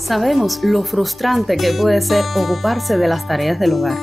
Sabemos lo frustrante que puede ser ocuparse de las tareas del hogar,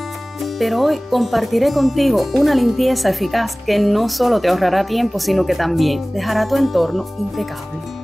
pero hoy compartiré contigo una limpieza eficaz que no solo te ahorrará tiempo, sino que también dejará tu entorno impecable.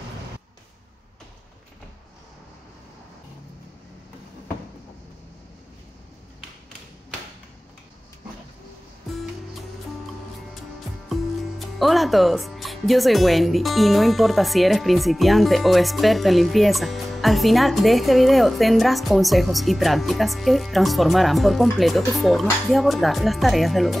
Hola a todos, yo soy Wendy y no importa si eres principiante o experto en limpieza, al final de este video tendrás consejos y prácticas que transformarán por completo tu forma de abordar las tareas del hogar.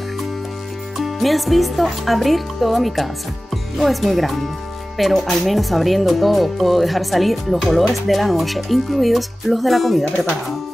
Me has visto abrir toda mi casa, no es muy grande, pero al menos abriendo todo puedo dejar salir los olores de la noche, incluidos los de la comida preparada.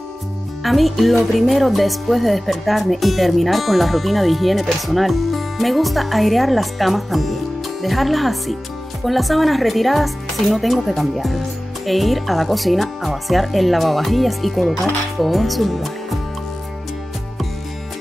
A mí lo primero después de despertarme y terminar con la rutina de higiene personal me gusta airear las camas también, dejarlas así, con las sábanas retiradas si no tengo que cambiarlas, e ir a la cocina a vaciar el lavavajillas y colocar todo en su lugar.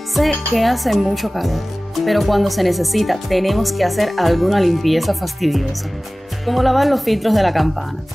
Sé que hace mucho calor, pero cuando se necesita tenemos que hacer alguna limpieza fastidiosa, como lavar los filtros de la campana.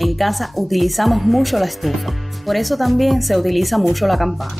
En casa utilizamos mucho la estufa, por eso también se utiliza mucho la campana.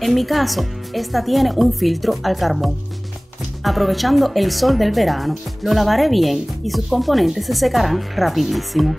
En mi caso, esta tiene un filtro al carbón. Aprovechando el sol del verano, lo lavaré bien y sus componentes se secarán rapidísimo.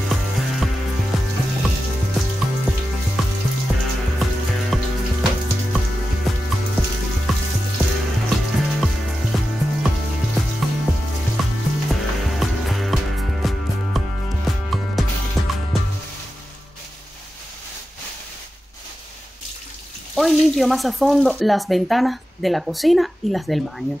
Hoy limpio más a fondo las ventanas de la cocina y las del baño.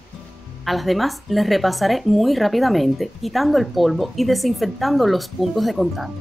A las demás les repasaré muy rápidamente, quitando el polvo y desinfectando los puntos de contacto.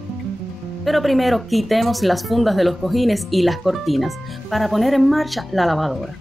Pero primero quitemos las fundas de los cojines y las cortinas para poner en marcha la lavadora.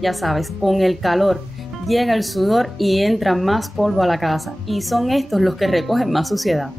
Ya sabes, con el calor llega el sudor y entra más polvo a la casa y son estos los que recogen más suciedad.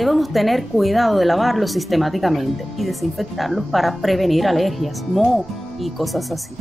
Debemos tener cuidado de lavarlos sistemáticamente y desinfectarlos para prevenir alergias, moho y cosas así.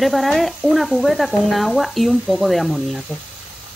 Prepararé una cubeta con agua y un poco de amoníaco.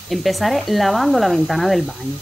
Empezaré lavando la ventana del baño.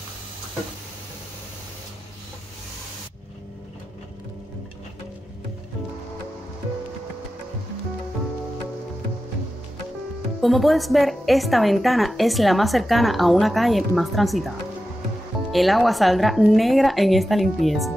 Como puedes ver, esta ventana es la más cercana a una calle más transitada. El agua saldrá negra en esta limpieza.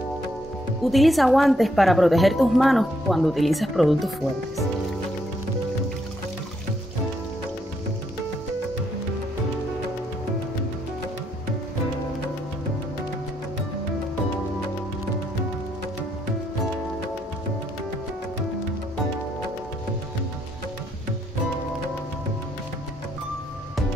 Utiliza guantes para proteger tus manos cuando utilices productos fuertes.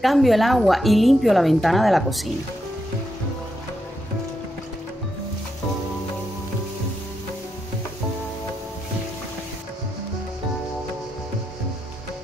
Cambio el agua y limpio la ventana de la cocina.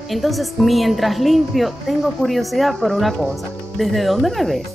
Entonces, mientras limpio, tengo curiosidad por una cosa. ¿Desde dónde me ves?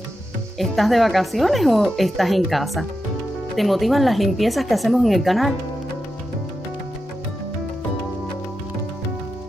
¿Estás de vacaciones o estás en casa? ¿Te motivan las limpiezas que hacemos en el canal?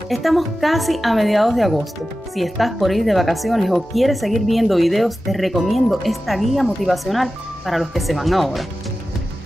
Estamos casi a mediados de agosto. Si estás por ir de vacaciones o quieres seguir viendo videos, te recomiendo esta guía motivacional para los que se van ahora.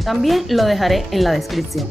También lo dejaré en la descripción.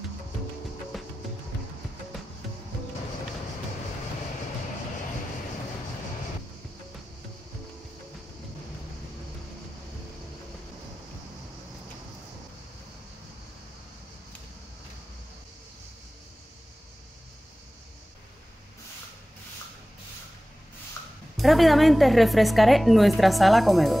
Rápidamente refrescaré nuestra sala comedor.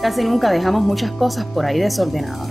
Casi nunca dejamos muchas cosas por ahí desordenadas.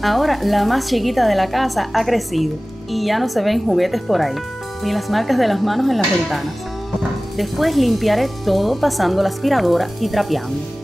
Ahora la más chiquita de la casa ha crecido y ya no se ven juguetes por ahí, ni las marcas de las manos en las ventanas. Después limpiaré todo pasando la aspiradora y trapeando.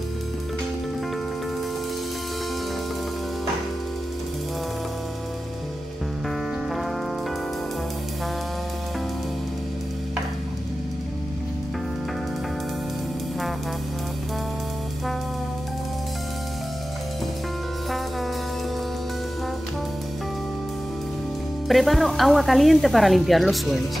Preparo agua caliente para limpiar los suelos.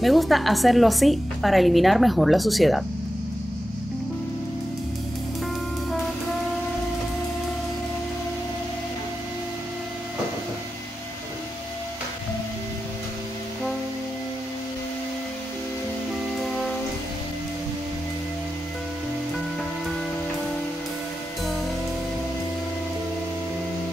Me gusta hacerlo así para eliminar mejor la suciedad.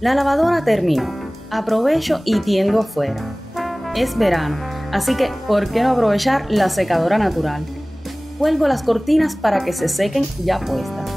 La lavadora terminó. Aprovecho y tiendo afuera. Es verano, así que ¿por qué no aprovechar la secadora natural? Cuelgo las cortinas para que se sequen ya puestas.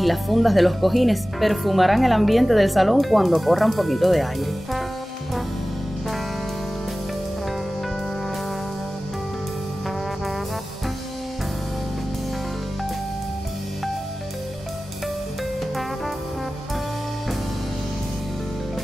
Y las fundas de los cojines perfumarán el ambiente del salón cuando corra un poquito de aire.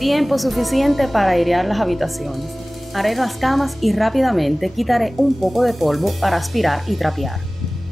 Tiempo suficiente para airear las habitaciones. Haré las camas y rápidamente quitaré un poco de polvo para aspirar y trapear,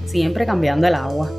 siempre cambiando el agua.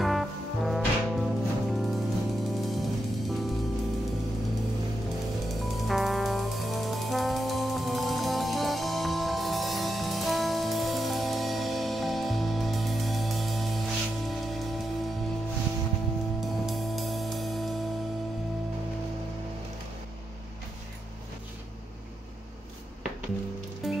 うん。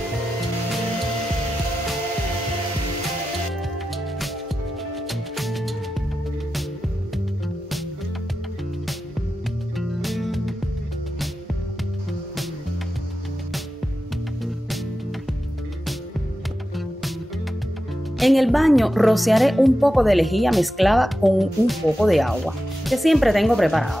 En el baño rociaré un poco de lejía mezclada con un poco de agua, que siempre tengo preparada,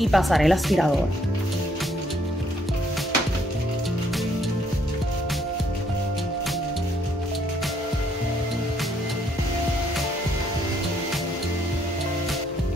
y pasaré el aspirador.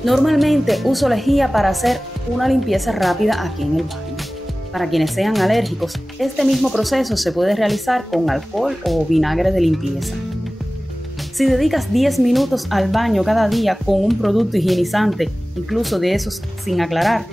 Normalmente uso lejía para hacer una limpieza rápida aquí en el baño. Para quienes sean alérgicos, este mismo proceso se puede realizar con alcohol o vinagre de limpieza. Si dedicas 10 minutos al baño cada día con un producto higienizante, incluso de esos sin aclarar,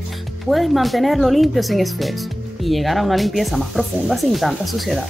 puedes mantenerlo limpio sin esfuerzo y llegar a una limpieza más profunda sin tanta suciedad.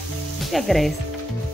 ¿Qué crees?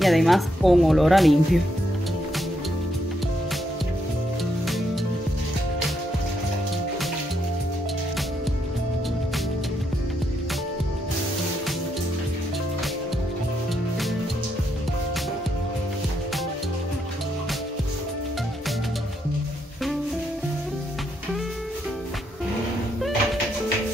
Y además con olor a limpio.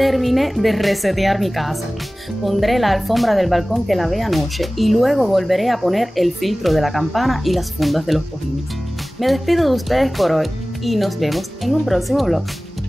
Terminé de resetear mi casa. Pondré la alfombra del balcón que lavé anoche y luego volveré a poner el filtro de la campana y las fundas de los cojines. Me despido de ustedes por hoy y nos vemos en un próximo vlog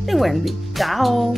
de Wendy. ¡Chao!